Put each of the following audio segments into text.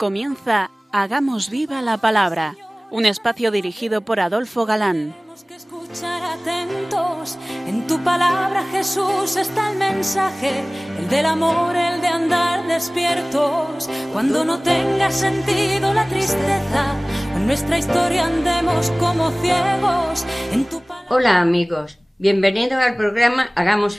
Comienza Hagamos viva la palabra, un espacio dirigido por Adolfo Galán. Tenemos que escuchar atentos. En tu palabra, Jesús, está el mensaje, el del amor, el de andar despiertos. Cuando no tenga sentido la tristeza, en nuestra historia andemos como ciegos. En tu palabra. Hola amigos, bienvenidos al programa Hagamos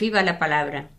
viva la palabra.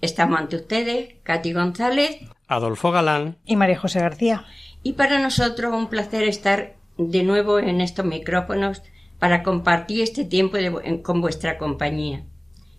Estamos ante ustedes, Katy González, Adolfo Galán. y María José García. y para nosotros un placer estar de nuevo en estos micrófonos para compartir este tiempo de vu- en- con vuestra compañía,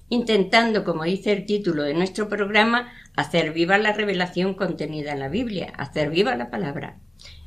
intentando, como dice el título de nuestro programa, hacer viva la revelación contenida en la Biblia, hacer viva la palabra.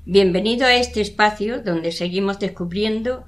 Bienvenido a este espacio donde seguimos descubriendo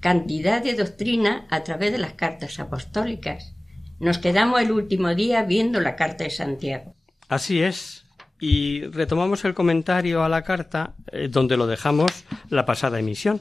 cantidad de doctrina a través de las cartas apostólicas. Nos quedamos el último día viendo la carta de Santiago. Así es. Y retomamos el comentario a la carta eh, donde lo dejamos la pasada emisión.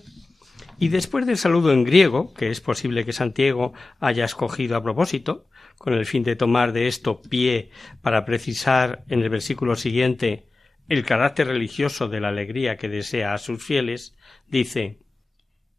Y después del saludo en griego, que es posible que Santiago haya escogido a propósito, con el fin de tomar de esto pie para precisar en el versículo siguiente el carácter religioso de la alegría que desea a sus fieles, dice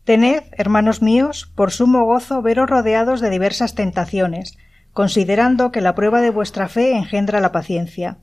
Tened, hermanos míos, por sumo gozo veros rodeados de diversas tentaciones, considerando que la prueba de vuestra fe engendra la paciencia.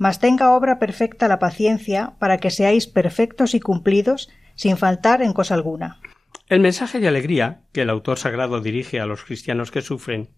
Mas tenga obra perfecta la paciencia, para que seáis perfectos y cumplidos, sin faltar en cosa alguna. El mensaje de alegría que el autor sagrado dirige a los cristianos que sufren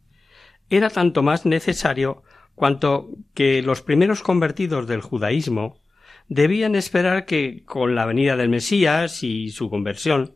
era tanto más necesario cuanto que los primeros convertidos del judaísmo debían esperar que con la venida del Mesías y su conversión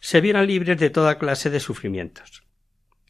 se vieran libres de toda clase de sufrimientos.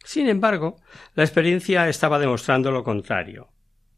Sin embargo, la experiencia estaba demostrando lo contrario.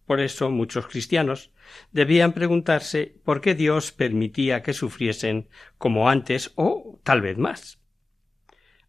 Por eso muchos cristianos debían preguntarse por qué Dios permitía que sufriesen como antes o tal vez más.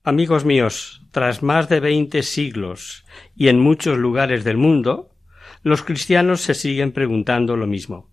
Amigos míos, tras más de veinte siglos y en muchos lugares del mundo, los cristianos se siguen preguntando lo mismo.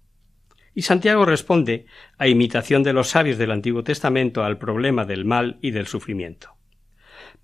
Y Santiago responde, a imitación de los sabios del Antiguo Testamento, al problema del mal y del sufrimiento.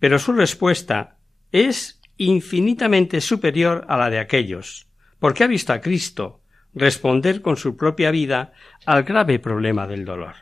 Pero su respuesta es infinitamente superior a la de aquellos, porque ha visto a Cristo responder con su propia vida al grave problema del dolor.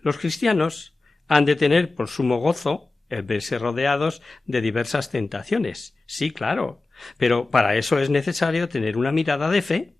Los cristianos han de tener por sumo gozo el verse rodeados de diversas tentaciones. Sí, claro, pero para eso es necesario tener una mirada de fe.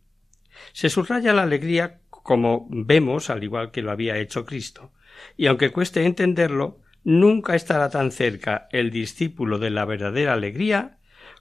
Se subraya la alegría como vemos, al igual que lo había hecho Cristo, y aunque cueste entenderlo, nunca estará tan cerca el discípulo de la verdadera alegría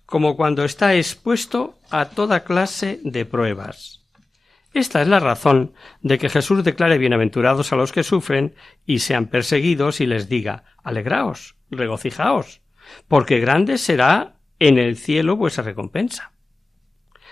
como cuando está expuesto a toda clase de pruebas. Esta es la razón de que Jesús declare bienaventurados a los que sufren y sean perseguidos y les diga Alegraos, regocijaos, porque grande será en el cielo vuestra recompensa.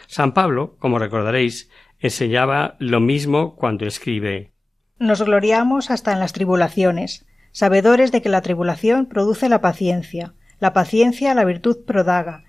San Pablo, como recordaréis, enseñaba lo mismo cuando escribe Nos gloriamos hasta en las tribulaciones, sabedores de que la tribulación produce la paciencia, la paciencia la virtud prodaga,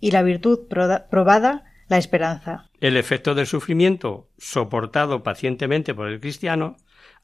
y la virtud probada la esperanza. El efecto del sufrimiento, soportado pacientemente por el cristiano,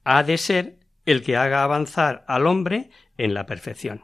ha de ser el que haga avanzar al hombre en la perfección.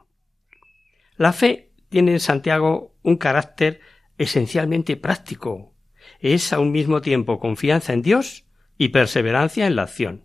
La fe tiene en Santiago un carácter esencialmente práctico. Es a un mismo tiempo confianza en Dios y perseverancia en la acción.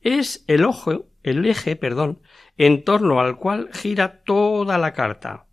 Es el ojo, el eje, perdón, en torno al cual gira toda la carta.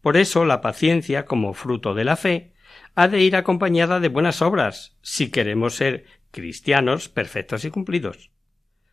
Por eso la paciencia, como fruto de la fe, ha de ir acompañada de buenas obras, si queremos ser cristianos perfectos y cumplidos.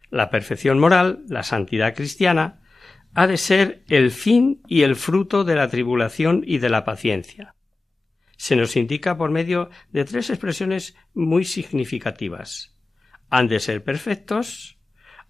La perfección moral, la santidad cristiana, ha de ser el fin y el fruto de la tribulación y de la paciencia. Se nos indica por medio de tres expresiones muy significativas. Han de ser perfectos,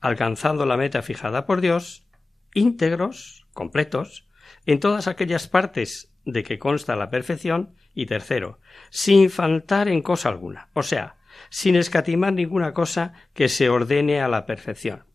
alcanzando la meta fijada por Dios, íntegros, completos, en todas aquellas partes de que consta la perfección, y tercero, sin faltar en cosa alguna, o sea, sin escatimar ninguna cosa que se ordene a la perfección.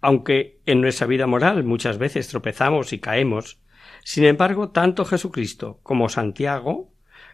Aunque en nuestra vida moral muchas veces tropezamos y caemos, sin embargo, tanto Jesucristo como Santiago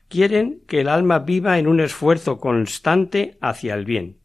quieren que el alma viva en un esfuerzo constante hacia el bien,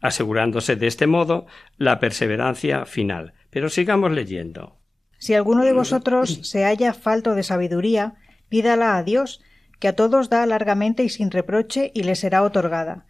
asegurándose de este modo la perseverancia final. Pero sigamos leyendo. Si alguno de vosotros se halla falto de sabiduría, pídala a Dios, que a todos da largamente y sin reproche, y le será otorgada.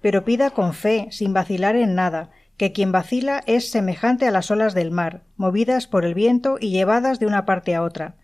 Pero pida con fe, sin vacilar en nada, que quien vacila es semejante a las olas del mar, movidas por el viento y llevadas de una parte a otra.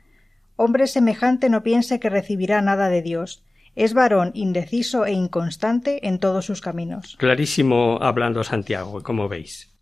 Hombre semejante no piense que recibirá nada de Dios. Es varón indeciso e inconstante en todos sus caminos. Clarísimo hablando Santiago, como veis.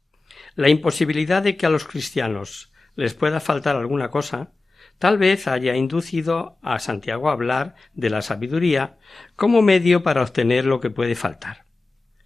La imposibilidad de que a los cristianos les pueda faltar alguna cosa tal vez haya inducido a Santiago a hablar de la sabiduría como medio para obtener lo que puede faltar.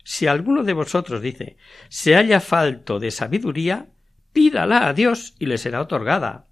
Si alguno de vosotros dice se haya falto de sabiduría, pídala a Dios y le será otorgada.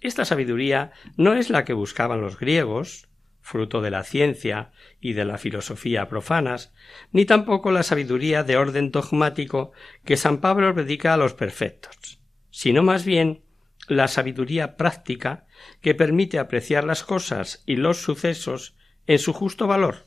Esta sabiduría no es la que buscaban los griegos, fruto de la ciencia y de la filosofía profanas, ni tampoco la sabiduría de orden dogmático que San Pablo predica a los perfectos, sino más bien la sabiduría práctica que permite apreciar las cosas y los sucesos en su justo valor,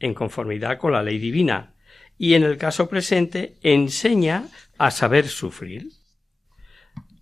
en conformidad con la ley divina, y en el caso presente enseña a saber sufrir.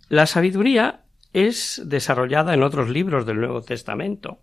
La sabiduría es desarrollada en otros libros del Nuevo Testamento,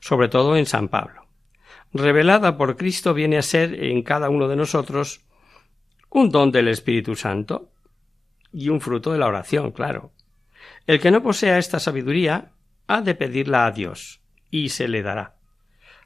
sobre todo en San Pablo. Revelada por Cristo viene a ser en cada uno de nosotros un don del Espíritu Santo y un fruto de la oración, claro. El que no posea esta sabiduría ha de pedirla a Dios, y se le dará.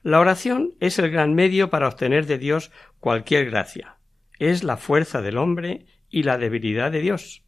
La oración es el gran medio para obtener de Dios cualquier gracia. Es la fuerza del hombre y la debilidad de Dios.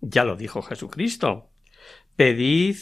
Ya lo dijo Jesucristo. Pedid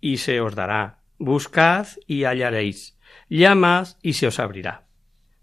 y se os dará. Buscad y hallaréis. Llamad y se os abrirá.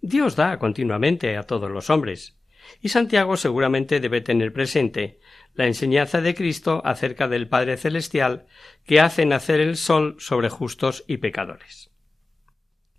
Dios da continuamente a todos los hombres. Y Santiago seguramente debe tener presente la enseñanza de Cristo acerca del Padre Celestial que hace nacer el sol sobre justos y pecadores.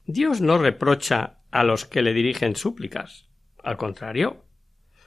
Dios no reprocha a los que le dirigen súplicas. Al contrario,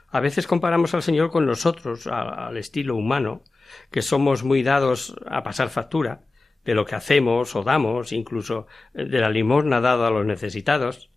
a veces comparamos al Señor con nosotros, al estilo humano, que somos muy dados a pasar factura de lo que hacemos o damos, incluso de la limosna dada a los necesitados.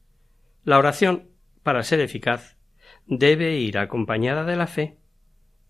La oración, para ser eficaz, debe ir acompañada de la fe.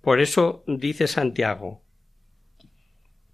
Por eso dice Santiago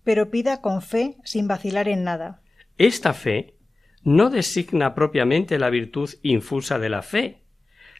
Pero pida con fe sin vacilar en nada. Esta fe no designa propiamente la virtud infusa de la fe,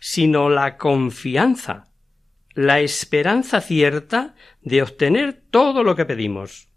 sino la confianza, la esperanza cierta de obtener todo lo que pedimos.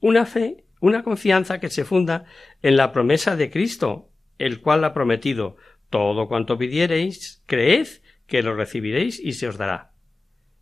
Una fe, una confianza que se funda en la promesa de Cristo, el cual ha prometido todo cuanto pidiereis, creed que lo recibiréis y se os dará.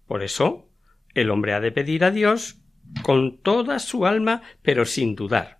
Por eso, el hombre ha de pedir a Dios con toda su alma, pero sin dudar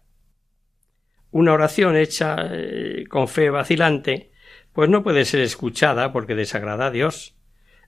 una oración hecha eh, con fe vacilante, pues no puede ser escuchada porque desagrada a Dios.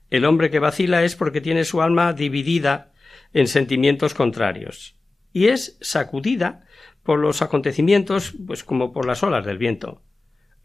El hombre que vacila es porque tiene su alma dividida en sentimientos contrarios y es sacudida por los acontecimientos, pues como por las olas del viento.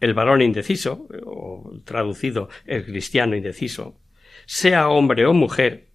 El varón indeciso, o traducido el cristiano indeciso, sea hombre o mujer,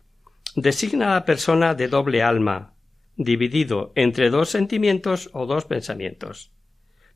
designa a la persona de doble alma, dividido entre dos sentimientos o dos pensamientos.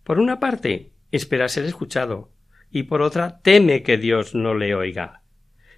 Por una parte, espera ser escuchado, y por otra, teme que Dios no le oiga.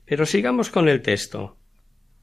Pero sigamos con el texto.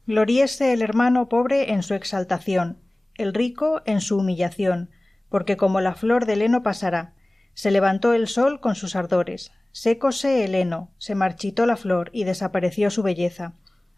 Gloriese el hermano pobre en su exaltación, el rico en su humillación, porque como la flor del heno pasará. Se levantó el sol con sus ardores, sécose el heno, se marchitó la flor y desapareció su belleza.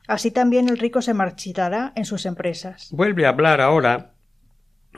Así también el rico se marchitará en sus empresas. Vuelve a hablar ahora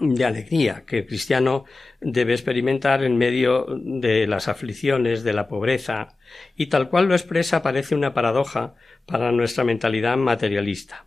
de alegría que el cristiano debe experimentar en medio de las aflicciones, de la pobreza, y tal cual lo expresa parece una paradoja para nuestra mentalidad materialista.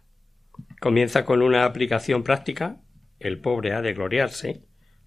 Comienza con una aplicación práctica, el pobre ha de gloriarse,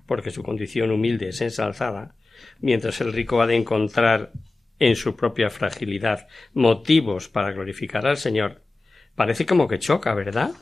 porque su condición humilde es ensalzada, mientras el rico ha de encontrar en su propia fragilidad motivos para glorificar al Señor. Parece como que choca, ¿verdad?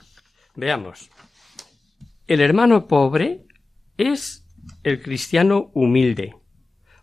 Veamos. El hermano pobre es el cristiano humilde,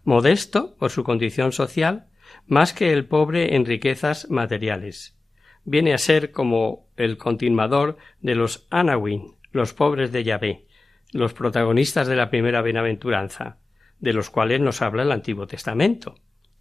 modesto por su condición social, más que el pobre en riquezas materiales. Viene a ser como el continuador de los Anawin, los pobres de Yahvé, los protagonistas de la primera bienaventuranza, de los cuales nos habla el Antiguo Testamento,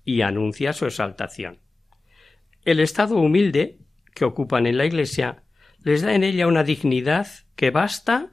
y anuncia su exaltación. El estado humilde que ocupan en la Iglesia les da en ella una dignidad que basta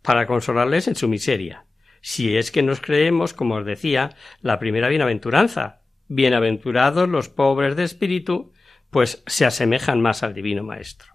para consolarles en su miseria, si es que nos creemos, como os decía, la primera bienaventuranza, Bienaventurados los pobres de espíritu, pues se asemejan más al Divino Maestro.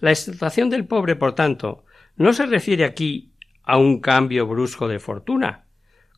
La exaltación del pobre, por tanto, no se refiere aquí a un cambio brusco de fortuna,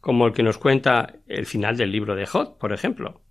como el que nos cuenta el final del libro de Jod, por ejemplo,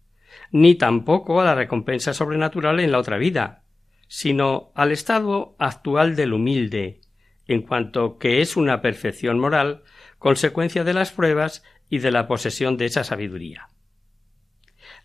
ni tampoco a la recompensa sobrenatural en la otra vida, sino al estado actual del humilde, en cuanto que es una perfección moral, consecuencia de las pruebas y de la posesión de esa sabiduría.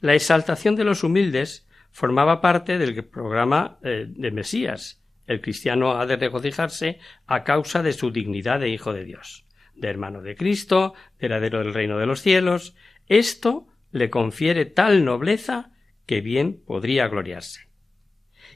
La exaltación de los humildes formaba parte del programa eh, de Mesías. El cristiano ha de regocijarse a causa de su dignidad de hijo de Dios, de hermano de Cristo, de heredero del reino de los cielos. Esto le confiere tal nobleza que bien podría gloriarse.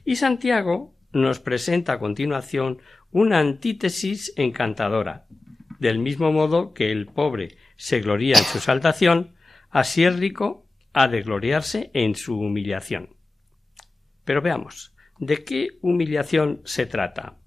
Y Santiago nos presenta a continuación una antítesis encantadora. Del mismo modo que el pobre se gloria en su exaltación, así el rico ha de gloriarse en su humillación. Pero veamos, ¿de qué humillación se trata?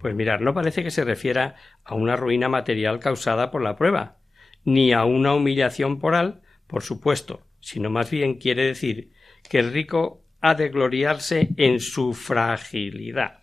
Pues mirar, no parece que se refiera a una ruina material causada por la prueba, ni a una humillación moral, por supuesto, sino más bien quiere decir que el rico ha de gloriarse en su fragilidad.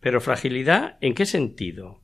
Pero fragilidad ¿en qué sentido?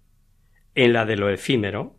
En la de lo efímero.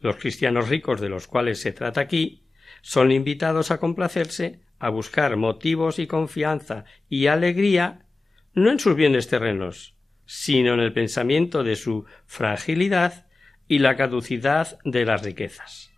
Los cristianos ricos de los cuales se trata aquí son invitados a complacerse, a buscar motivos y confianza y alegría no en sus bienes terrenos, sino en el pensamiento de su fragilidad y la caducidad de las riquezas.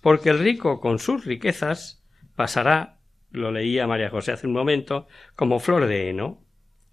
Porque el rico con sus riquezas pasará, lo leía María José hace un momento, como flor de heno,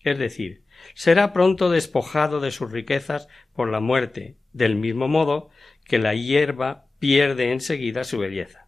es decir, será pronto despojado de sus riquezas por la muerte, del mismo modo que la hierba pierde enseguida su belleza.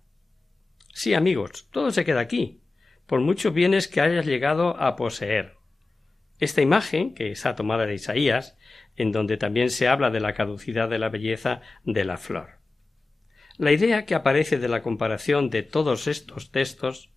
Sí, amigos, todo se queda aquí, por muchos bienes que hayas llegado a poseer. Esta imagen, que está tomada de Isaías, en donde también se habla de la caducidad de la belleza de la flor. La idea que aparece de la comparación de todos estos textos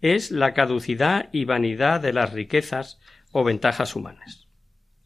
es la caducidad y vanidad de las riquezas o ventajas humanas.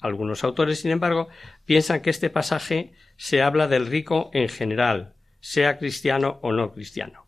Algunos autores, sin embargo, piensan que este pasaje se habla del rico en general, sea cristiano o no cristiano,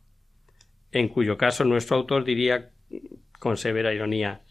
en cuyo caso nuestro autor diría con severa ironía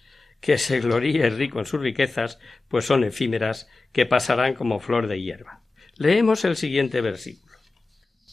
que se gloríe rico en sus riquezas, pues son efímeras que pasarán como flor de hierba. Leemos el siguiente versículo.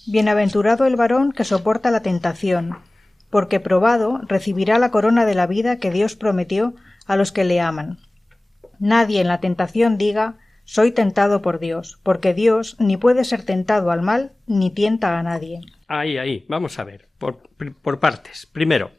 Bienaventurado el varón que soporta la tentación, porque probado recibirá la corona de la vida que Dios prometió a los que le aman. Nadie en la tentación diga soy tentado por Dios, porque Dios ni puede ser tentado al mal ni tienta a nadie. Ahí, ahí, vamos a ver, por, por partes. Primero,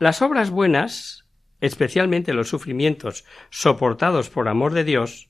las obras buenas, especialmente los sufrimientos soportados por amor de Dios,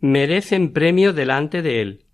merecen premio delante de Él.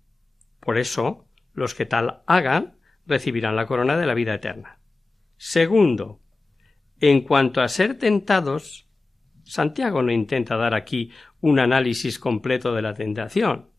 Por eso, los que tal hagan recibirán la corona de la vida eterna. Segundo, en cuanto a ser tentados, Santiago no intenta dar aquí un análisis completo de la tentación,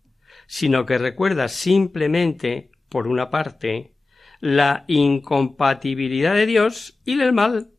sino que recuerda simplemente, por una parte, la incompatibilidad de Dios y del mal,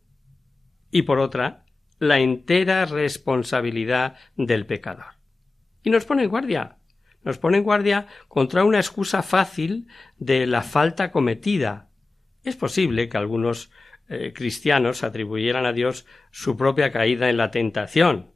y por otra, la entera responsabilidad del pecador. Y nos pone en guardia, nos pone en guardia contra una excusa fácil de la falta cometida. Es posible que algunos eh, cristianos atribuyeran a Dios su propia caída en la tentación,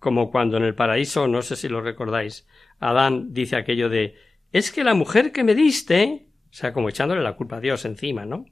como cuando en el paraíso, no sé si lo recordáis, Adán dice aquello de es que la mujer que me diste, o sea, como echándole la culpa a Dios encima, ¿no?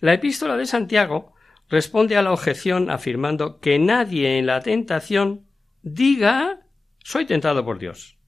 La epístola de Santiago responde a la objeción afirmando que nadie en la tentación diga soy tentado por Dios.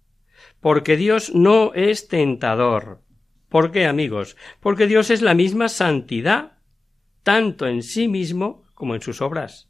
Porque Dios no es tentador. ¿Por qué, amigos? Porque Dios es la misma santidad tanto en sí mismo como en sus obras,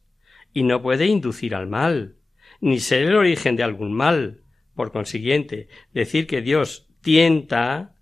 y no puede inducir al mal, ni ser el origen de algún mal. Por consiguiente, decir que Dios tienta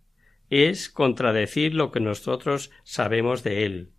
es contradecir lo que nosotros sabemos de Él.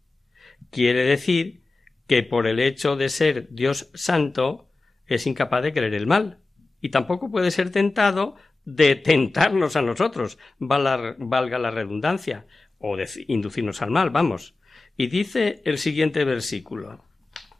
Quiere decir que por el hecho de ser Dios santo es incapaz de querer el mal, y tampoco puede ser tentado de tentarnos a nosotros, valga la redundancia, o de inducirnos al mal, vamos. Y dice el siguiente versículo.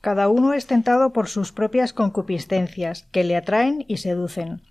Cada uno es tentado por sus propias concupiscencias, que le atraen y seducen.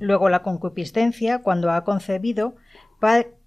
Luego la concupiscencia, cuando ha concebido,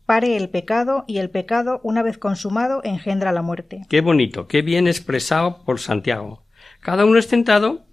pare el pecado y el pecado, una vez consumado, engendra la muerte. Qué bonito, qué bien expresado por Santiago. Cada uno es tentado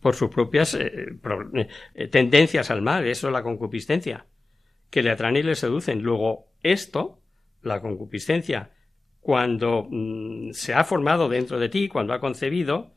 por sus propias eh, eh, tendencias al mal, eso es la concupiscencia, que le atraen y le seducen. Luego, esto, la concupiscencia, cuando mm, se ha formado dentro de ti, cuando ha concebido,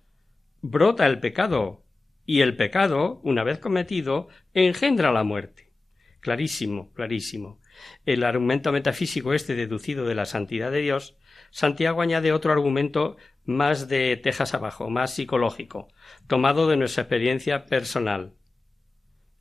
brota el pecado, y el pecado, una vez cometido, engendra la muerte. Clarísimo, clarísimo. El argumento metafísico este deducido de la santidad de Dios, Santiago añade otro argumento más de tejas abajo, más psicológico, tomado de nuestra experiencia personal.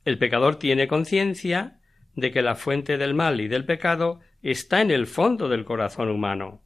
El pecador tiene conciencia de que la fuente del mal y del pecado está en el fondo del corazón humano.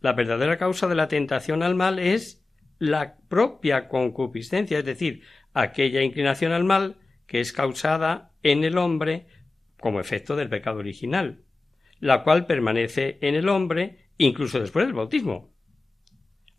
La verdadera causa de la tentación al mal es la propia concupiscencia, es decir, aquella inclinación al mal que es causada en el hombre como efecto del pecado original, la cual permanece en el hombre incluso después del bautismo.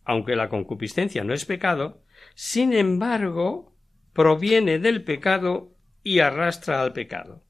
Aunque la concupiscencia no es pecado, sin embargo, proviene del pecado y arrastra al pecado.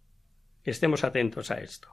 Estemos atentos a esto.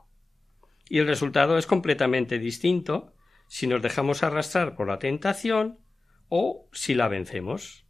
Y el resultado es completamente distinto si nos dejamos arrastrar por la tentación o si la vencemos.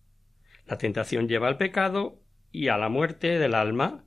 La tentación lleva al pecado y a la muerte del alma.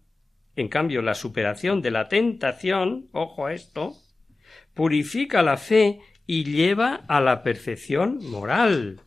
En cambio, la superación de la tentación, ojo a esto, purifica la fe y lleva a la perfección moral.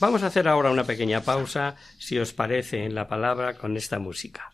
Vamos a hacer ahora una pequeña pausa, si os parece, en la palabra con esta música.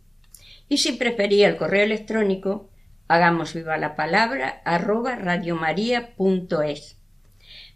Y si prefería el correo electrónico, hagamos viva la palabra arroba radiomaria.es.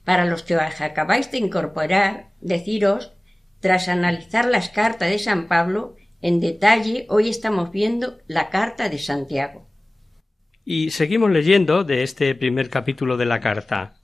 Para los que os acabáis de incorporar, deciros, tras analizar las cartas de San Pablo, en detalle hoy estamos viendo la carta de Santiago. Y seguimos leyendo de este primer capítulo de la carta.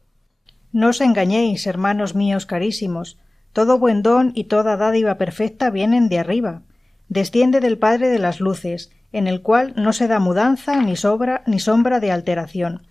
No os engañéis, hermanos míos carísimos, todo buen don y toda dádiva perfecta vienen de arriba, desciende del Padre de las Luces, en el cual no se da mudanza ni sobra ni sombra de alteración.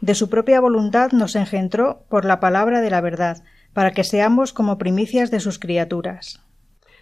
De su propia voluntad nos engendró por la palabra de la verdad, para que seamos como primicias de sus criaturas.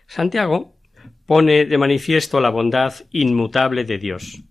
Santiago pone de manifiesto la bondad inmutable de Dios.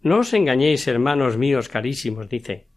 No os engañéis, hermanos míos carísimos, dice,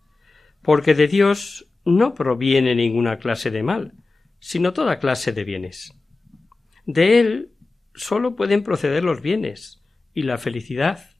porque de Dios no proviene ninguna clase de mal, sino toda clase de bienes. De Él sólo pueden proceder los bienes y la felicidad,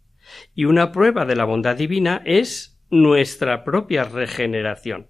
y una prueba de la bondad divina es nuestra propia regeneración.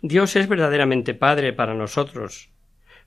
Dios es verdaderamente Padre para nosotros,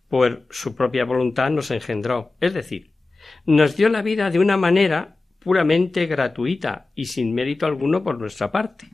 por su propia voluntad nos engendró, es decir, nos dio la vida de una manera puramente gratuita y sin mérito alguno por nuestra parte.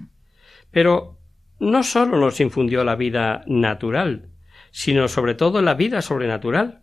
Pero no sólo nos infundió la vida natural, sino sobre todo la vida sobrenatural,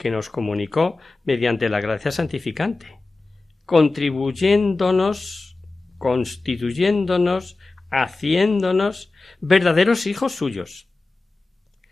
que nos comunicó mediante la gracia santificante, contribuyéndonos, constituyéndonos, haciéndonos verdaderos hijos suyos.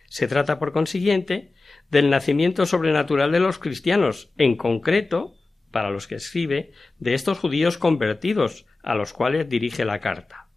Se trata, por consiguiente, del nacimiento sobrenatural de los cristianos, en concreto, para los que escribe, de estos judíos convertidos, a los cuales dirige la carta.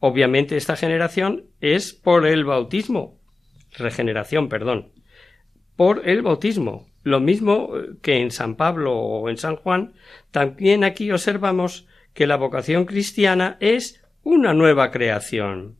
Obviamente esta generación es por el bautismo, regeneración, perdón, por el bautismo. Lo mismo que en San Pablo o en San Juan, también aquí observamos que la vocación cristiana es una nueva creación.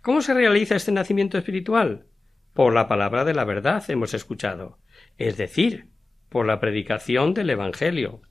¿Cómo se realiza este nacimiento espiritual? Por la palabra de la verdad hemos escuchado, es decir, por la predicación del Evangelio.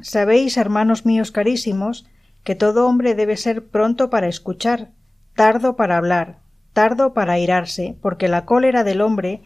Sabéis, hermanos míos carísimos, que todo hombre debe ser pronto para escuchar, tardo para hablar, tardo para airarse, porque la cólera del hombre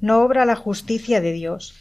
no obra la justicia de Dios.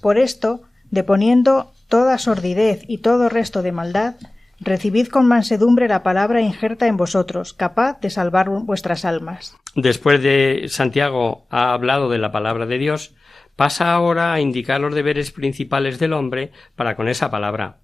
Por esto, deponiendo toda sordidez y todo resto de maldad, recibid con mansedumbre la palabra injerta en vosotros, capaz de salvar vuestras almas. Después de Santiago ha hablado de la palabra de Dios, pasa ahora a indicar los deberes principales del hombre para con esa palabra.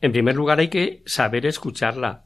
En primer lugar hay que saber escucharla.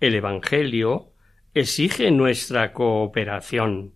El Evangelio exige nuestra cooperación.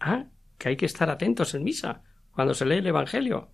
Ah, que hay que estar atentos en misa cuando se lee el Evangelio.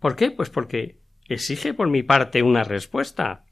¿Por qué? Pues porque exige por mi parte una respuesta,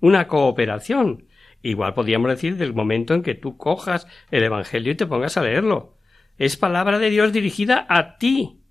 una cooperación. Igual podríamos decir del momento en que tú cojas el Evangelio y te pongas a leerlo. Es palabra de Dios dirigida a ti,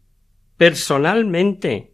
personalmente.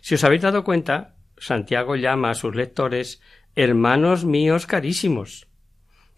Si os habéis dado cuenta, Santiago llama a sus lectores hermanos míos carísimos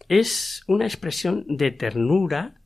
es una expresión de ternura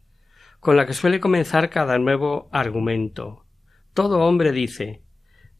con la que suele comenzar cada nuevo argumento. Todo hombre dice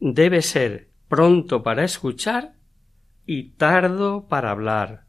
debe ser pronto para escuchar y tardo para hablar.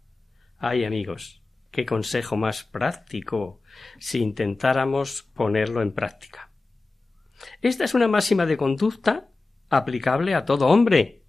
Ay amigos, qué consejo más práctico si intentáramos ponerlo en práctica. Esta es una máxima de conducta aplicable a todo hombre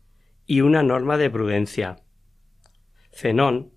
y una norma de prudencia. Zenón,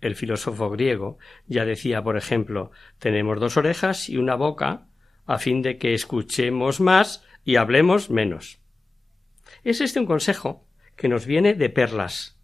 el filósofo griego, ya decía, por ejemplo, tenemos dos orejas y una boca, a fin de que escuchemos más y hablemos menos. Es este un consejo que nos viene de perlas.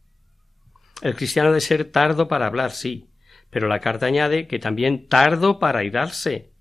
El cristiano debe ser tardo para hablar, sí, pero la carta añade que también tardo para irarse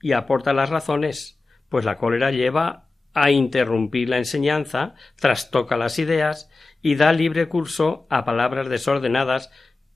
y aporta las razones, pues la cólera lleva a interrumpir la enseñanza, trastoca las ideas y da libre curso a palabras desordenadas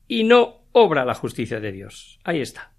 y no obra la justicia de Dios. Ahí está.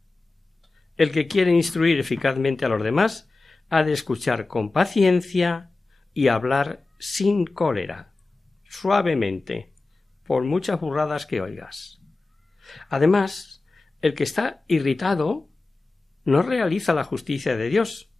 El que quiere instruir eficazmente a los demás ha de escuchar con paciencia y hablar sin cólera. suavemente, por muchas burradas que oigas. Además, el que está irritado no realiza la justicia de Dios.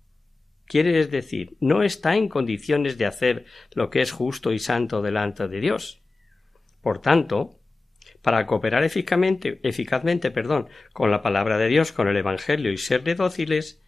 Quiere decir, no está en condiciones de hacer lo que es justo y santo delante de Dios. Por tanto, para cooperar eficazmente, perdón, con la palabra de Dios, con el Evangelio y serle dóciles,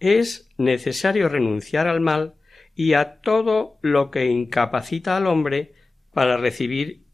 es necesario renunciar al mal y a todo lo que incapacita al hombre para recibir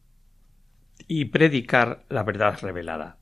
y predicar la verdad revelada.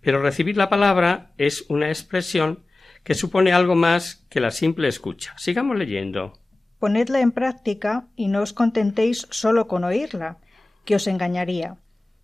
Pero recibir la palabra es una expresión que supone algo más que la simple escucha. Sigamos leyendo. Ponedla en práctica y no os contentéis solo con oírla, que os engañaría.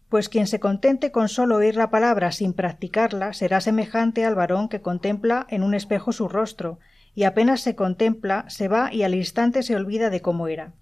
Pues quien se contente con solo oír la palabra sin practicarla será semejante al varón que contempla en un espejo su rostro, y apenas se contempla, se va y al instante se olvida de cómo era.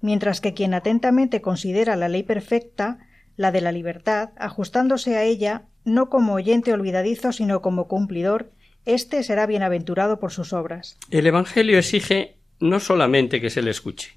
Mientras que quien atentamente considera la ley perfecta, la de la libertad, ajustándose a ella, no como oyente olvidadizo, sino como cumplidor, éste será bienaventurado por sus obras. El Evangelio exige no solamente que se le escuche,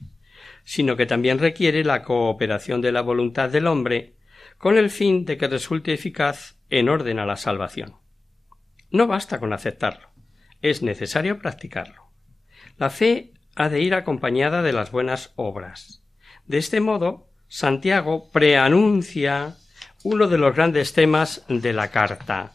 sino que también requiere la cooperación de la voluntad del hombre con el fin de que resulte eficaz en orden a la salvación. No basta con aceptarlo, es necesario practicarlo. La fe ha de ir acompañada de las buenas obras. De este modo, Santiago preanuncia uno de los grandes temas de la carta,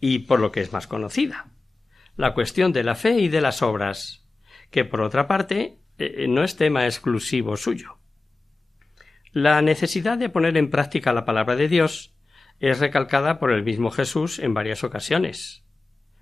y por lo que es más conocida, la cuestión de la fe y de las obras, que por otra parte eh, no es tema exclusivo suyo. La necesidad de poner en práctica la palabra de Dios es recalcada por el mismo Jesús en varias ocasiones.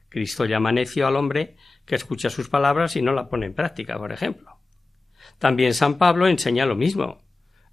Cristo llama necio al hombre que escucha sus palabras y no la pone en práctica, por ejemplo. También San Pablo enseña lo mismo,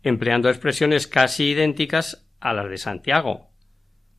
empleando expresiones casi idénticas a las de Santiago.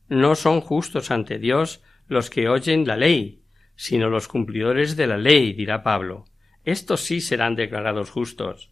No son justos ante Dios los que oyen la ley, sino los cumplidores de la ley, dirá Pablo. Estos sí serán declarados justos.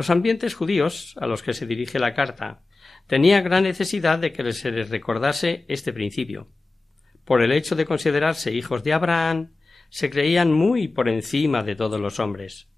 Los ambientes judíos a los que se dirige la carta tenían gran necesidad de que se les recordase este principio. Por el hecho de considerarse hijos de Abraham, se creían muy por encima de todos los hombres.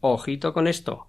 Ojito con esto,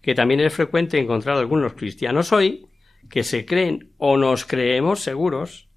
que también es frecuente encontrar algunos cristianos hoy que se creen o nos creemos seguros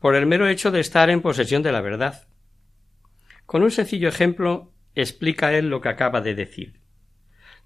por el mero hecho de estar en posesión de la verdad. Con un sencillo ejemplo explica él lo que acaba de decir.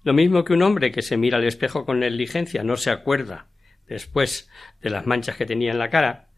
Lo mismo que un hombre que se mira al espejo con negligencia no se acuerda después de las manchas que tenía en la cara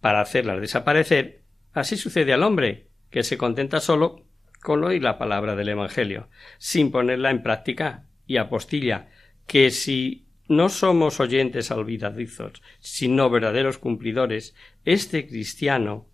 para hacerlas desaparecer, así sucede al hombre que se contenta solo con oír la palabra del Evangelio, sin ponerla en práctica y apostilla que si no somos oyentes olvidadizos, sino verdaderos cumplidores, este cristiano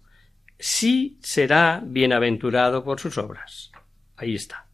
sí será bienaventurado por sus obras. Ahí está.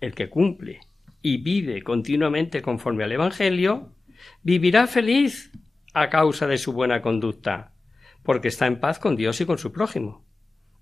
El que cumple y vive continuamente conforme al Evangelio, vivirá feliz a causa de su buena conducta, porque está en paz con Dios y con su prójimo.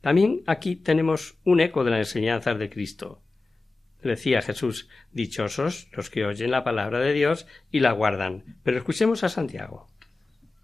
También aquí tenemos un eco de las enseñanzas de Cristo. Decía Jesús, dichosos los que oyen la palabra de Dios y la guardan. Pero escuchemos a Santiago.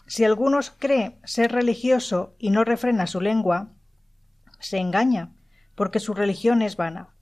Si algunos cree ser religioso y no refrena su lengua, se engaña, porque su religión es vana.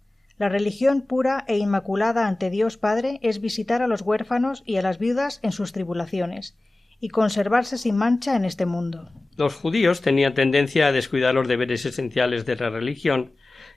La religión pura e inmaculada ante Dios Padre es visitar a los huérfanos y a las viudas en sus tribulaciones, y conservarse sin mancha en este mundo. Los judíos tenían tendencia a descuidar los deberes esenciales de la religión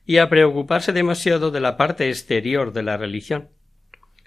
y a preocuparse demasiado de la parte exterior de la religión.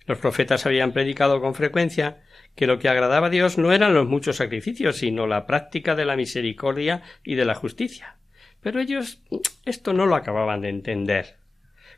Los profetas habían predicado con frecuencia que lo que agradaba a Dios no eran los muchos sacrificios, sino la práctica de la misericordia y de la justicia. Pero ellos esto no lo acababan de entender.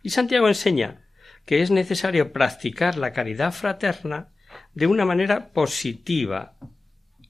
Y Santiago enseña que es necesario practicar la caridad fraterna de una manera positiva,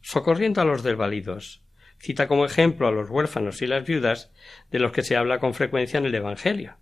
socorriendo a los desvalidos. Cita como ejemplo a los huérfanos y las viudas, de los que se habla con frecuencia en el Evangelio.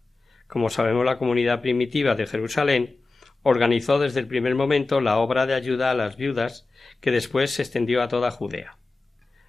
Como sabemos, la comunidad primitiva de Jerusalén organizó desde el primer momento la obra de ayuda a las viudas, que después se extendió a toda Judea.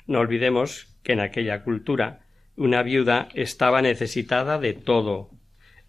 No olvidemos que en aquella cultura una viuda estaba necesitada de todo,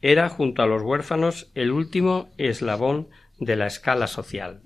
era, junto a los huérfanos, el último eslabón de la escala social.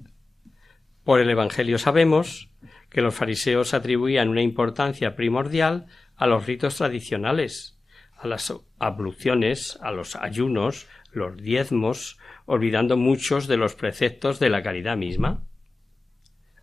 Por el Evangelio sabemos que los fariseos atribuían una importancia primordial a los ritos tradicionales, a las abluciones, a los ayunos, los diezmos, olvidando muchos de los preceptos de la caridad misma.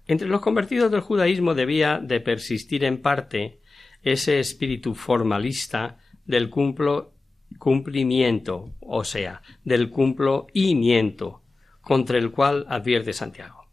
Entre los convertidos del judaísmo debía de persistir en parte ese espíritu formalista del cumplo cumplimiento, o sea, del cumplo y miento, contra el cual advierte Santiago.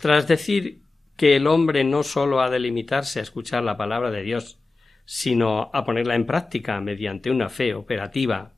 Tras decir que el hombre no sólo ha de limitarse a escuchar la palabra de Dios, sino a ponerla en práctica mediante una fe operativa,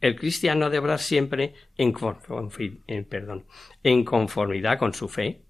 el cristiano deberá siempre en conformidad con su fe.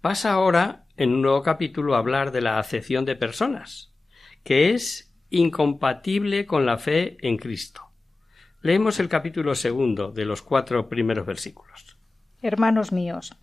Pasa ahora en un nuevo capítulo a hablar de la acepción de personas, que es incompatible con la fe en Cristo. Leemos el capítulo segundo de los cuatro primeros versículos. Hermanos míos,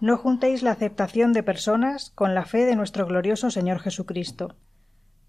no juntéis la aceptación de personas con la fe de nuestro glorioso Señor Jesucristo.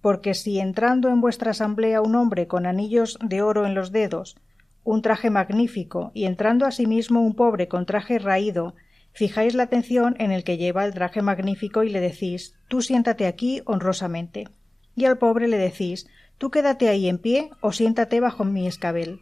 Porque si entrando en vuestra asamblea un hombre con anillos de oro en los dedos, un traje magnífico, y entrando asimismo un pobre con traje raído, fijáis la atención en el que lleva el traje magnífico y le decís tú siéntate aquí honrosamente y al pobre le decís tú quédate ahí en pie o siéntate bajo mi escabel.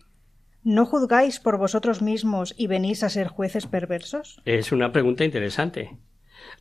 ¿No juzgáis por vosotros mismos y venís a ser jueces perversos? Es una pregunta interesante.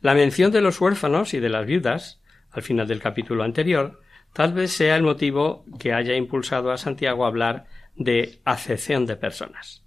La mención de los huérfanos y de las viudas, al final del capítulo anterior, tal vez sea el motivo que haya impulsado a Santiago a hablar de acepción de personas.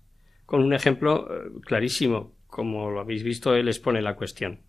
Con un ejemplo eh, clarísimo, como lo habéis visto, él expone la cuestión.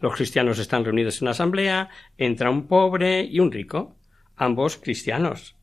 Los cristianos están reunidos en una asamblea, entra un pobre y un rico, ambos cristianos,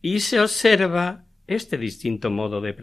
y se observa este distinto modo de,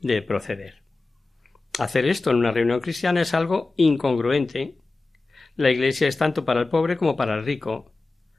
de proceder. Hacer esto en una reunión cristiana es algo incongruente. La Iglesia es tanto para el pobre como para el rico,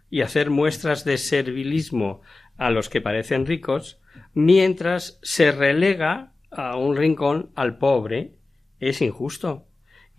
y hacer muestras de servilismo a los que parecen ricos, mientras se relega a un rincón al pobre, es injusto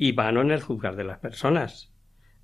y vano en el juzgar de las personas.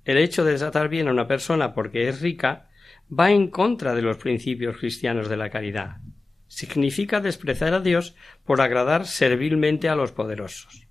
El hecho de desatar bien a una persona porque es rica va en contra de los principios cristianos de la caridad. Significa despreciar a Dios por agradar servilmente a los poderosos.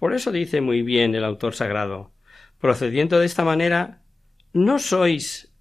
Por eso dice muy bien el autor sagrado procediendo de esta manera, no sois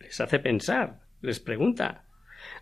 les hace pensar, les pregunta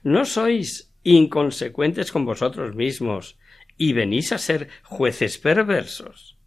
¿no sois inconsecuentes con vosotros mismos y venís a ser jueces perversos?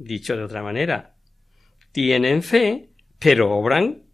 Dicho de otra manera, tienen fe, pero obran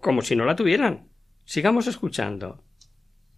como si no la tuvieran. Sigamos escuchando.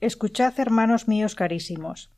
Escuchad, hermanos míos carísimos.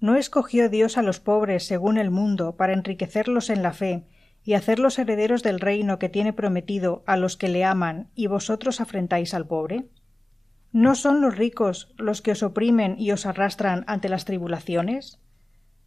¿No escogió Dios a los pobres según el mundo para enriquecerlos en la fe y hacerlos herederos del reino que tiene prometido a los que le aman y vosotros afrentáis al pobre? ¿No son los ricos los que os oprimen y os arrastran ante las tribulaciones?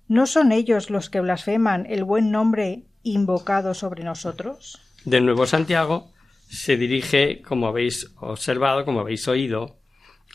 ¿No son ellos los que blasfeman el buen nombre invocado sobre nosotros? De nuevo Santiago se dirige, como habéis observado, como habéis oído,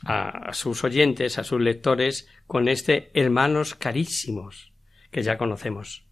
a, sus oyentes, a sus lectores, con este hermanos carísimos que ya conocemos,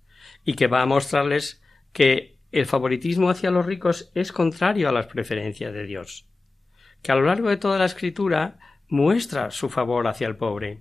y que va a mostrarles que el favoritismo hacia los ricos es contrario a las preferencias de Dios, que a lo largo de toda la escritura muestra su favor hacia el pobre.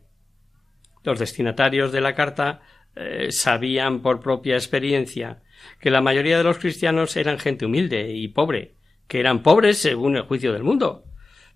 Los destinatarios de la carta eh, sabían por propia experiencia que la mayoría de los cristianos eran gente humilde y pobre, que eran pobres según el juicio del mundo,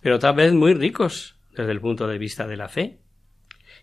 pero tal vez muy ricos desde el punto de vista de la fe.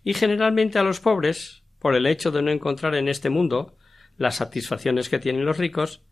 Y generalmente a los pobres, por el hecho de no encontrar en este mundo las satisfacciones que tienen los ricos,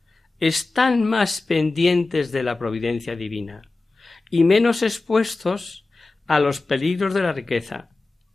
están más pendientes de la providencia divina y menos expuestos a los peligros de la riqueza.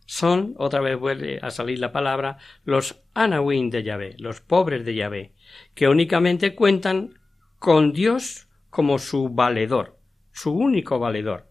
Son, otra vez vuelve a salir la palabra, los anawin de Yahvé, los pobres de Yahvé, que únicamente cuentan con Dios como su valedor, su único valedor.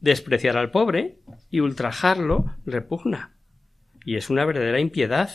Despreciar al pobre y ultrajarlo repugna. Y es una verdadera impiedad,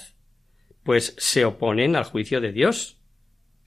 pues se oponen al juicio de Dios.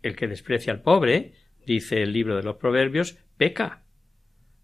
El que desprecia al pobre, dice el libro de los Proverbios, peca.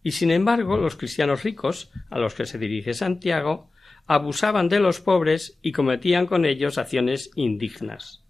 Y sin embargo, los cristianos ricos, a los que se dirige Santiago, abusaban de los pobres y cometían con ellos acciones indignas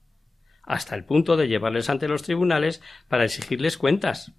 hasta el punto de llevarles ante los tribunales para exigirles cuentas.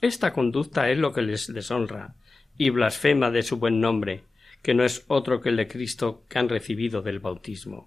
Esta conducta es lo que les deshonra y blasfema de su buen nombre, que no es otro que el de Cristo que han recibido del bautismo.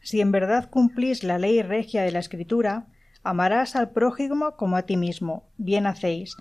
Si en verdad cumplís la ley regia de la Escritura, amarás al prójimo como a ti mismo, bien hacéis.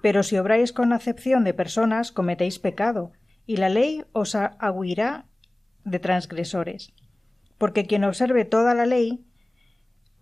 Pero si obráis con acepción de personas, cometéis pecado, y la ley os agüirá de transgresores porque quien observe toda la ley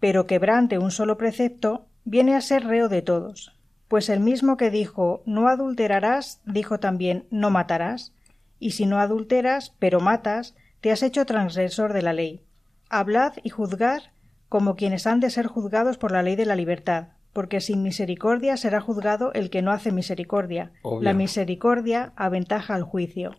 pero quebrante un solo precepto, viene a ser reo de todos, pues el mismo que dijo no adulterarás, dijo también no matarás, y si no adulteras, pero matas, te has hecho transgresor de la ley. Hablad y juzgad como quienes han de ser juzgados por la ley de la libertad, porque sin misericordia será juzgado el que no hace misericordia. La misericordia aventaja al juicio.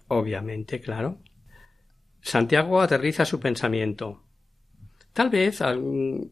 Obviamente, claro. Santiago aterriza su pensamiento. Tal vez algún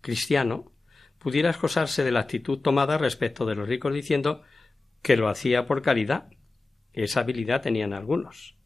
cristiano pudiera excusarse de la actitud tomada respecto de los ricos diciendo que lo hacía por caridad. Esa habilidad tenían algunos.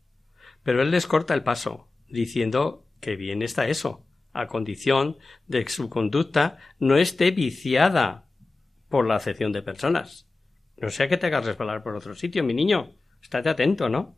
Pero él les corta el paso, diciendo que bien está eso, a condición de que su conducta no esté viciada por la acepción de personas. No sea que te hagas resbalar por otro sitio, mi niño. Estate atento, ¿no?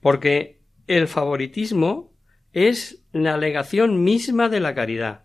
Porque el favoritismo es la alegación misma de la caridad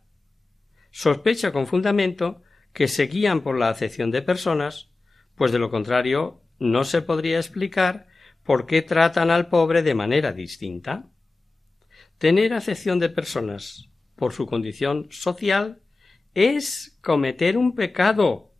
sospecha con fundamento que se guían por la acepción de personas, pues de lo contrario no se podría explicar por qué tratan al pobre de manera distinta. Tener acepción de personas por su condición social es cometer un pecado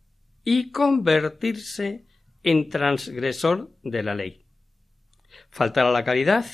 y convertirse en transgresor de la ley. Faltar a la caridad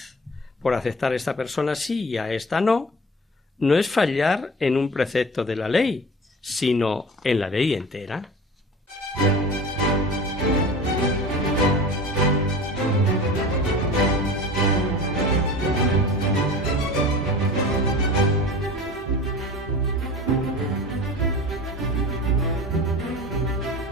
por aceptar a esta persona sí y a esta no no es fallar en un precepto de la ley, sino en la ley entera.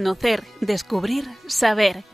Conocer, descubrir, saber.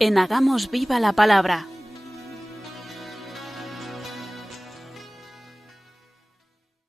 En Hagamos Viva la Palabra.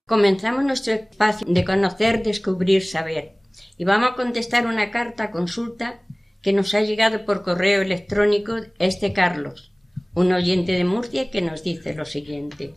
Comenzamos nuestro espacio de conocer, descubrir, saber. Y vamos a contestar una carta consulta que nos ha llegado por correo electrónico este Carlos, un oyente de Murcia que nos dice lo siguiente.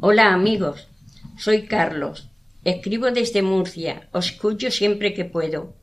Hola amigos, soy Carlos. Escribo desde Murcia, os escucho siempre que puedo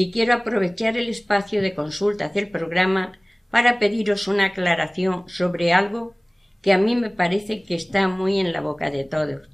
y quiero aprovechar el espacio de consulta del programa para pediros una aclaración sobre algo que a mí me parece que está muy en la boca de todos,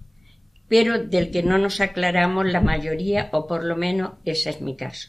pero del que no nos aclaramos la mayoría, o por lo menos ese es mi caso.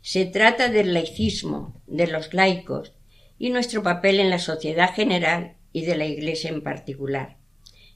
Se trata del laicismo, de los laicos, y nuestro papel en la sociedad general y de la Iglesia en particular.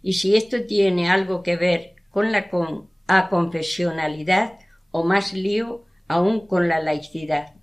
Y si esto tiene algo que ver con la con aconfesionalidad o más lío aún con la laicidad.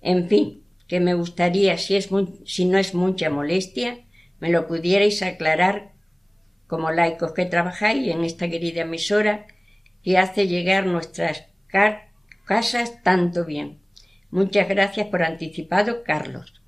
En fin, que me gustaría, si, es si no es mucha molestia, me lo pudierais aclarar como laicos que trabajáis en esta querida emisora que hace llegar nuestras casas tanto bien. Muchas gracias por anticipado, Carlos.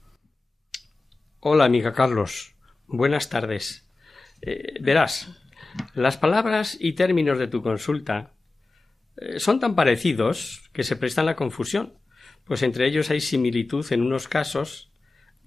Hola, amiga Carlos. Buenas tardes. Eh, verás, las palabras y términos de tu consulta son tan parecidos que se prestan la confusión, pues entre ellos hay similitud en unos casos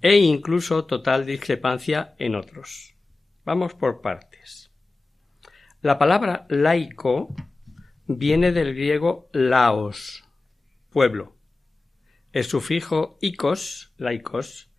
e incluso total discrepancia en otros. Vamos por partes. La palabra laico viene del griego laos, pueblo. El sufijo ikos, laicos,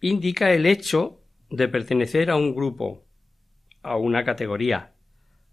indica el hecho de pertenecer a un grupo, a una categoría.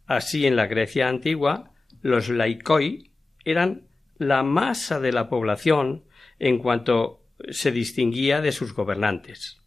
Así en la Grecia antigua los laikoi eran la masa de la población en cuanto se distinguía de sus gobernantes.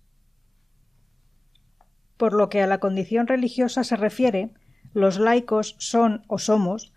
Por lo que a la condición religiosa se refiere, los laicos son o somos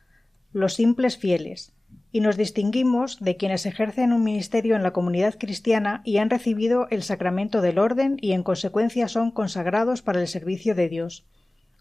los simples fieles, y nos distinguimos de quienes ejercen un ministerio en la comunidad cristiana y han recibido el sacramento del orden y en consecuencia son consagrados para el servicio de Dios.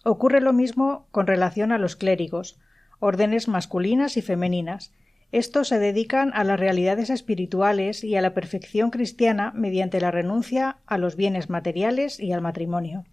Ocurre lo mismo con relación a los clérigos, órdenes masculinas y femeninas. Estos se dedican a las realidades espirituales y a la perfección cristiana mediante la renuncia a los bienes materiales y al matrimonio.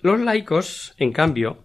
Los laicos, en cambio,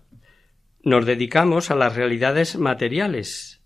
nos dedicamos a las realidades materiales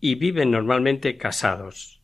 y viven normalmente casados.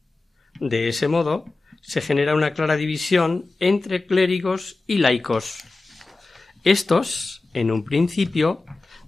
De ese modo, se genera una clara división entre clérigos y laicos. Estos, en un principio,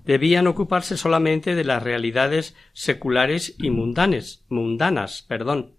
debían ocuparse solamente de las realidades seculares y mundanes, mundanas, perdón,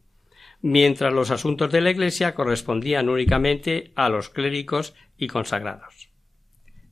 mientras los asuntos de la Iglesia correspondían únicamente a los clérigos y consagrados.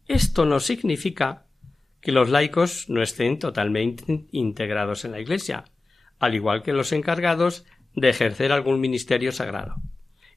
Esto no significa que los laicos no estén totalmente integrados en la Iglesia, al igual que los encargados de ejercer algún ministerio sagrado.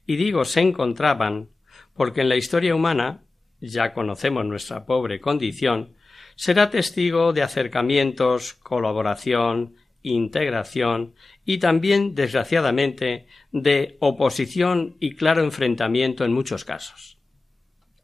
Y digo se encontraban porque en la historia humana ya conocemos nuestra pobre condición, será testigo de acercamientos, colaboración, integración y también, desgraciadamente, de oposición y claro enfrentamiento en muchos casos.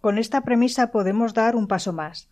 Con esta premisa podemos dar un paso más.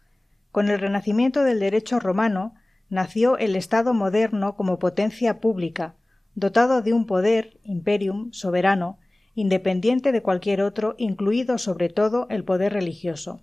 Con el renacimiento del derecho romano nació el Estado moderno como potencia pública, dotado de un poder, imperium, soberano, independiente de cualquier otro, incluido sobre todo el poder religioso.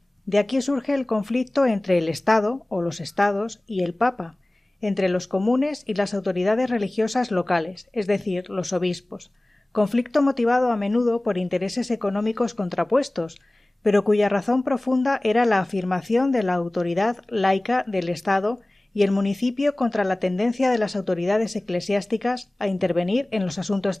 De aquí surge el conflicto entre el Estado o los Estados y el Papa, entre los comunes y las autoridades religiosas locales, es decir, los obispos, conflicto motivado a menudo por intereses económicos contrapuestos, pero cuya razón profunda era la afirmación de la autoridad laica del Estado y el municipio contra la tendencia de las autoridades eclesiásticas a intervenir en los asuntos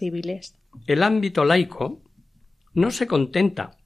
civiles. El ámbito laico no se contenta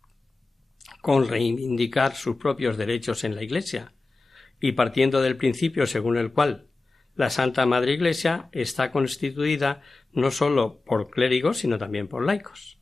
con reivindicar sus propios derechos en la Iglesia, y partiendo del principio según el cual la Santa Madre Iglesia está constituida no sólo por clérigos, sino también por laicos.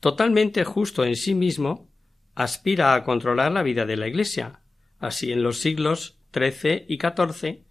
Totalmente justo en sí mismo, aspira a controlar la vida de la Iglesia. Así en los siglos XIII y XIV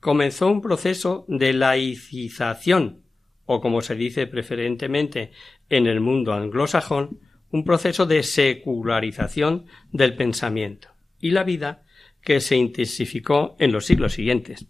comenzó un proceso de laicización, o como se dice preferentemente en el mundo anglosajón, un proceso de secularización del pensamiento y la vida que se intensificó en los siglos siguientes.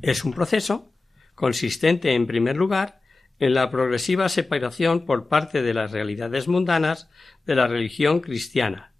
Es un proceso consistente, en primer lugar, en la progresiva separación por parte de las realidades mundanas de la religión cristiana,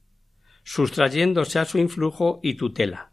sustrayéndose a su influjo y tutela,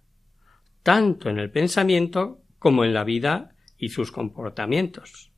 tanto en el pensamiento como en la vida y sus comportamientos.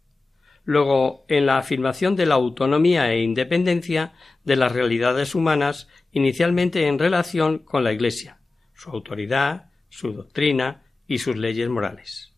Luego, en la afirmación de la autonomía e independencia de las realidades humanas, inicialmente en relación con la Iglesia, su autoridad, su doctrina y sus leyes morales.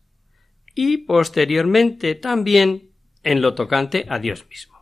Y posteriormente también en lo tocante a Dios mismo.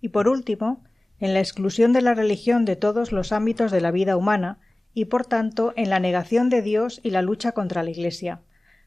Y por último, en la exclusión de la religión de todos los ámbitos de la vida humana y por tanto en la negación de Dios y la lucha contra la Iglesia.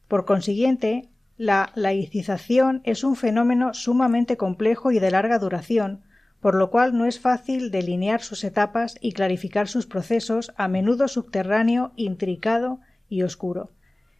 Por consiguiente, la laicización es un fenómeno sumamente complejo y de larga duración, por lo cual no es fácil delinear sus etapas y clarificar sus procesos, a menudo subterráneo, intricado y oscuro.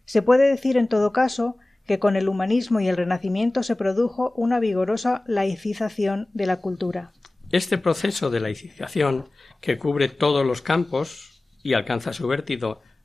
Se puede decir en todo caso que con el humanismo y el renacimiento se produjo una vigorosa laicización de la cultura. Este proceso de laicización, que cubre todos los campos y alcanza su,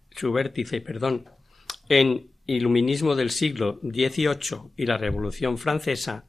su vértice perdón, en iluminismo del siglo XVIII y la Revolución Francesa,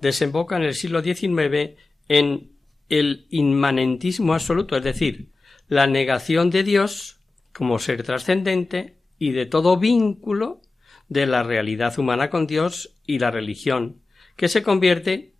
desemboca en el siglo XIX en el inmanentismo absoluto, es decir, la negación de Dios como ser trascendente y de todo vínculo de la realidad humana con Dios y la religión, que se convierte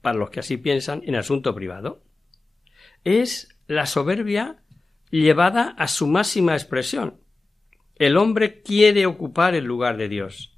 para los que así piensan, en asunto privado. Es la soberbia llevada a su máxima expresión. El hombre quiere ocupar el lugar de Dios,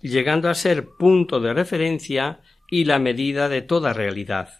llegando a ser punto de referencia y la medida de toda realidad.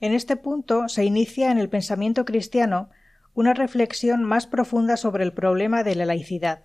En este punto se inicia en el pensamiento cristiano una reflexión más profunda sobre el problema de la laicidad,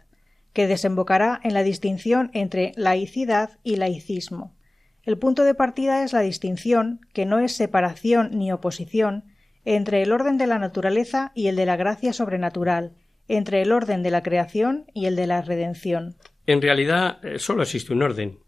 que desembocará en la distinción entre laicidad y laicismo. El punto de partida es la distinción, que no es separación ni oposición, entre el orden de la naturaleza y el de la gracia sobrenatural, entre el orden de la creación y el de la redención. En realidad eh, solo existe un orden,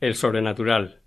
el sobrenatural,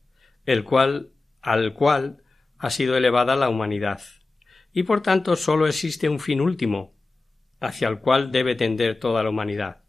el cual al cual ha sido elevada la humanidad, y por tanto solo existe un fin último, hacia el cual debe tender toda la humanidad,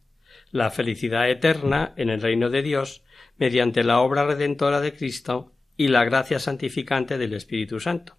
la felicidad eterna en el reino de Dios mediante la obra redentora de Cristo y la gracia santificante del Espíritu Santo.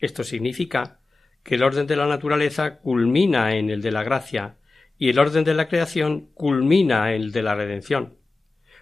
Esto significa que el orden de la naturaleza culmina en el de la gracia y el orden de la creación culmina en el de la redención.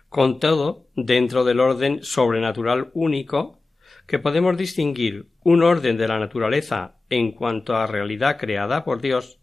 Con todo, dentro del orden sobrenatural único, que podemos distinguir un orden de la naturaleza en cuanto a realidad creada por Dios,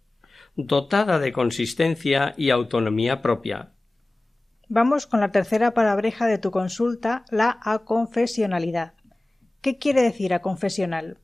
dotada de consistencia y autonomía propia. Vamos con la tercera palabreja de tu consulta, la aconfesionalidad. ¿Qué quiere decir aconfesional?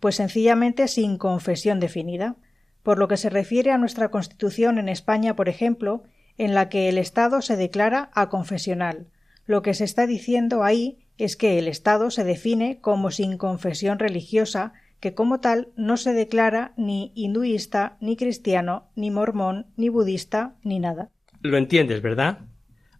Pues sencillamente sin confesión definida, por lo que se refiere a nuestra Constitución en España, por ejemplo, en la que el Estado se declara aconfesional. Lo que se está diciendo ahí es que el Estado se define como sin confesión religiosa, que como tal no se declara ni hinduista, ni cristiano, ni mormón, ni budista, ni nada. Lo entiendes, ¿verdad?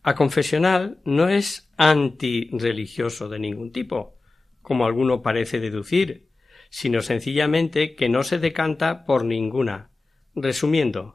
Aconfesional no es antirreligioso de ningún tipo, como alguno parece deducir, sino sencillamente que no se decanta por ninguna. Resumiendo.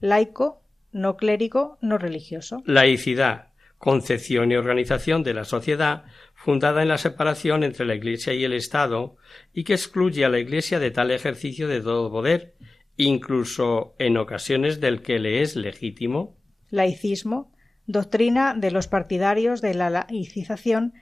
Laico, no clérigo, no religioso. Laicidad, concepción y organización de la sociedad fundada en la separación entre la Iglesia y el Estado y que excluye a la Iglesia de tal ejercicio de todo poder, incluso en ocasiones del que le es legítimo. Laicismo, doctrina de los partidarios de la laicización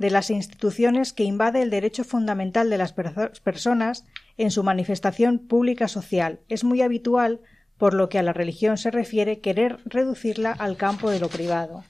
de las instituciones que invade el derecho fundamental de las personas en su manifestación pública social. Es muy habitual, por lo que a la religión se refiere, querer reducirla al campo de lo privado.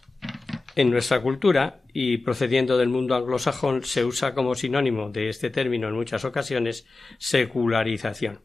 En nuestra cultura, y procediendo del mundo anglosajón, se usa como sinónimo de este término en muchas ocasiones secularización,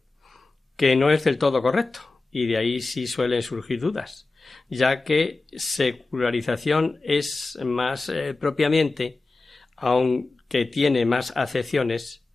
que no es del todo correcto, y de ahí sí suelen surgir dudas, ya que secularización es más eh, propiamente aunque tiene más acepciones,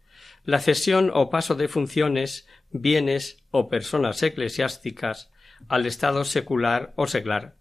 la cesión o paso de funciones, bienes o personas eclesiásticas al estado secular o seglar.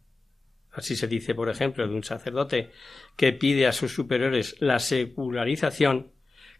Así se dice, por ejemplo, de un sacerdote que pide a sus superiores la secularización,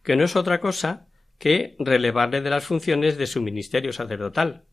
que no es otra cosa que relevarle de las funciones de su ministerio sacerdotal.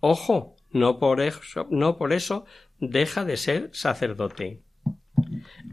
Ojo, no por eso, no por eso deja de ser sacerdote.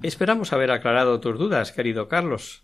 Esperamos haber aclarado tus dudas, querido Carlos.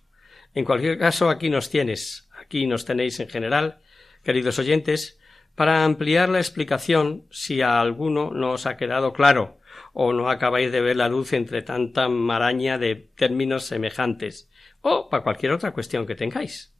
En cualquier caso, aquí nos tienes, aquí nos tenéis en general, queridos oyentes, para ampliar la explicación si a alguno no os ha quedado claro o no acabáis de ver la luz entre tanta maraña de términos semejantes o para cualquier otra cuestión que tengáis.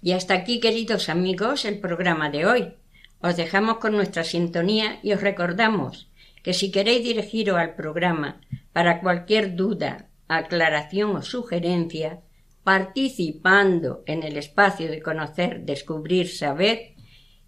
Y hasta aquí, queridos amigos, el programa de hoy. Os dejamos con nuestra sintonía y os recordamos que si queréis dirigiros al programa para cualquier duda, aclaración o sugerencia, participando en el espacio de conocer, descubrir, saber,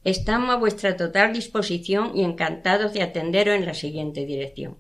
estamos a vuestra total disposición y encantados de atenderos en la siguiente dirección.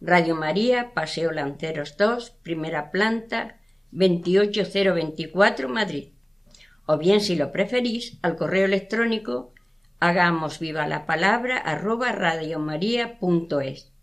Radio María, Paseo Lanceros 2, primera planta, 28024, Madrid. O bien, si lo preferís, al correo electrónico Hagamos viva la palabra arroba radiomaria.es.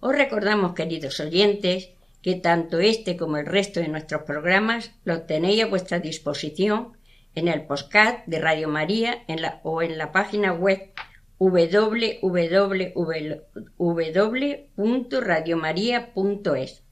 Os recordamos, queridos oyentes, que tanto este como el resto de nuestros programas los tenéis a vuestra disposición en el postcat de Radio María o en la página web www.radiomaria.es.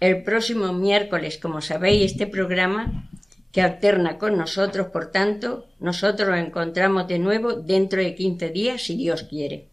El próximo miércoles, como sabéis, este programa que alterna con nosotros, por tanto, nosotros lo encontramos de nuevo dentro de quince días, si Dios quiere.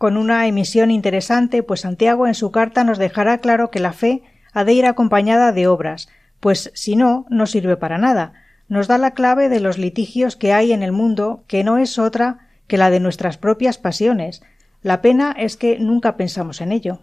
Con una emisión interesante, pues Santiago en su carta nos dejará claro que la fe ha de ir acompañada de obras, pues si no, no sirve para nada. Nos da la clave de los litigios que hay en el mundo, que no es otra que la de nuestras propias pasiones. La pena es que nunca pensamos en ello.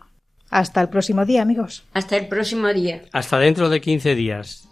Hasta el próximo día, amigos. Hasta el próximo día. Hasta dentro de quince días.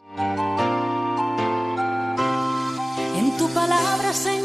En tu palabra, Señor,